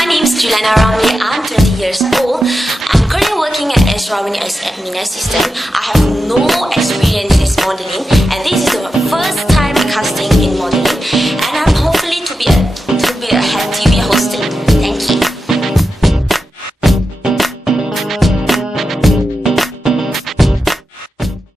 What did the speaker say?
My name is Juliana Ramli. I'm 20 years old. I'm currently working at S. Rawini as admin assistant. I have